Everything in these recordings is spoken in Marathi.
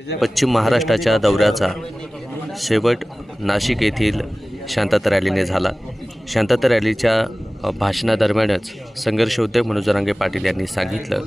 पश्चिम महाराष्ट्राच्या दौऱ्याचा शेवट नाशिक येथील शांतता रॅलीने झाला. शांतता रॅलीच्या भाषणादरम्यानच संघर्षोद्योग मनोजरांगे मनोज पाटील यांनी सांगितलं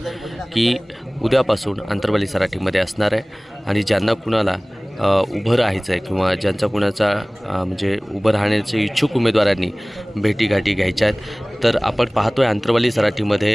की उद्यापासून आंतरवाली सराठीमध्ये असणार आहे आणि ज्यांना कुणाला उभं राहायचं आहे किंवा ज्यांचा कुणाचा म्हणजे उभं राहण्याचे इच्छुक उमेदवारांनी भेटीगाठी घ्यायच्या आहेत तर आपण पाहतोय आंतरवाली सराठीमध्ये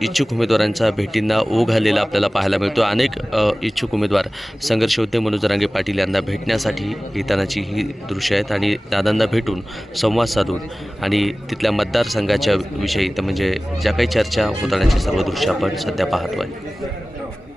इच्छुक उमेदवारांचा भेटींना ओघ आलेला आपल्याला पाहायला मिळतो अनेक इच्छुक उमेदवार संघर्षयोद्धे मनोज रांगे पाटील यांना भेटण्यासाठी येतानाची ही दृश्य आहेत आणि दादांना भेटून संवाद साधून आणि तिथल्या मतदारसंघाच्या विषयी तर म्हणजे ज्या काही चर्चा होताण्याची सर्व दृश्य आपण सध्या पाहतो आहे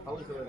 पाहतोय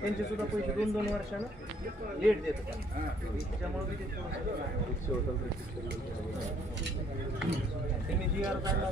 त्यांचे सुद्धा पैसे दोन दोन वर्षानं लेट देत त्याच्यामुळे त्यांनी जी आर काढला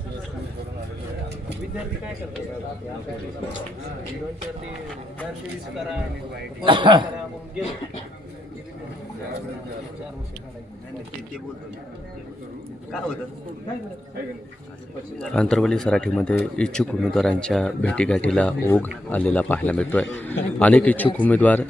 विद्यार्थी काय करतात दोन चार ते चारशे वीस करा करा म्हणून गेलो. आंतरवली सराठीमध्ये इच्छुक उमेदवारांच्या भेटीगाठीला ओघ आलेला पाहायला मिळतो आहे अनेक इच्छुक उमेदवार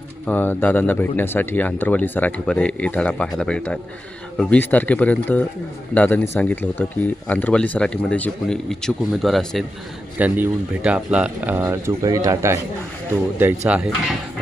दादांना भेटण्यासाठी आंतरवली सराठीमध्ये येताना पाहायला मिळत आहेत. वीस तारखेपर्यंत दादांनी सांगितलं होतं की आंध्रवाली सराठीमध्ये जे कोणी इच्छुक उमेदवार असेल त्यांनी येऊन भेटा आपला जो काही डाटा आहे तो द्यायचा आहे.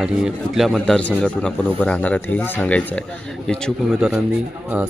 आणि कुठल्या मतदारसंघातून आपण उभं राहणार आहात हेही सांगायचं आहे. इच्छुक उमेदवारांनी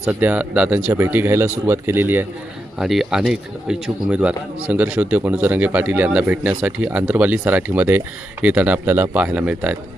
सध्या दादांच्या भेटी घ्यायला सुरुवात केलेली आहे. आणि अनेक इच्छुक उमेदवार संघर्षोद्योग मनोजरंगे पाटील यांना भेटण्यासाठी आंतरवाली सराठीमध्ये येताना आपल्याला पाहायला मिळत आहेत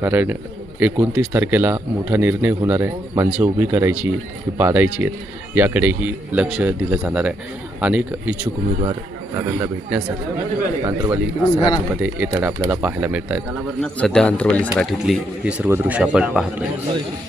कारण एकोणतीस तारखेला मोठा निर्णय होणार आहे. माणसं उभी करायची की पाडायची आहेत. याकडेही लक्ष दिलं जाणार आहे. अनेक इच्छुक उमेदवार दादांना भेटण्यासाठी आंतरवाली सराठीमध्ये येताना आपल्याला पाहायला मिळत आहेत. सध्या आंतरवाली सराठीतली ही सर्व दृश्य आपण पाहतो आहे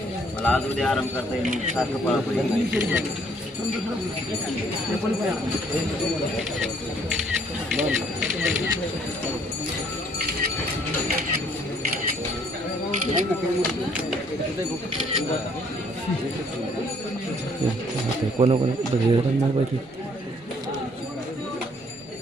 आज उद्या आराम करता येईल सारखं पळापळी कोणा कोणा नाही पाहिजे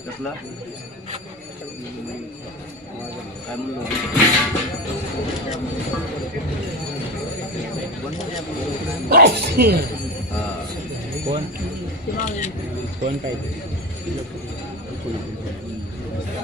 कसला काय म्हणलो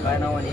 काय नावाने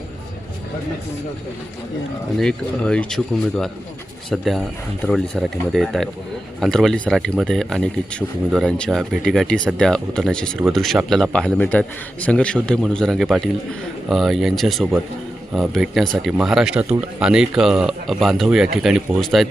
अनेक इच्छुक उमेदवार सध्या अंतरवली सराठीमध्ये येत आहेत. अंतरवली सराठीमध्ये अनेक इच्छुक उमेदवारांच्या भेटीगाठी सध्या होतानाची सर्व दृश्य आपल्याला पाहायला मिळत आहेत संघर्षोद्योग मनोजरांगे पाटील यांच्यासोबत भेटण्यासाठी महाराष्ट्रातून अनेक बांधव या ठिकाणी पोहोचत आहेत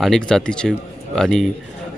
अनेक जातीचे आणि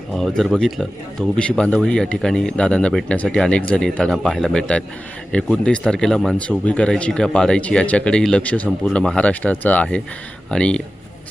जर बघितलं तर ओबीसी बांधवही या ठिकाणी दादांना भेटण्यासाठी अनेक जण येताना पाहायला मिळत आहेत एकोणतीस तारखेला माणसं उभी करायची का पाडायची याच्याकडेही लक्ष संपूर्ण महाराष्ट्राचं आहे. आणि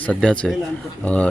सध्याचे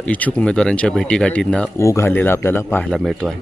इच्छुक उमेदवारांच्या भेटीगाठींना ओघ आलेला आपल्याला पाहायला मिळतो आहे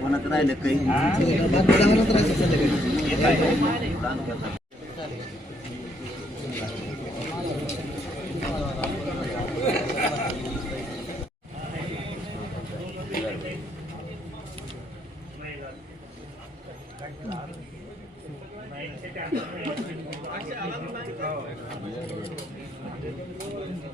कोणाचं राहिलं काही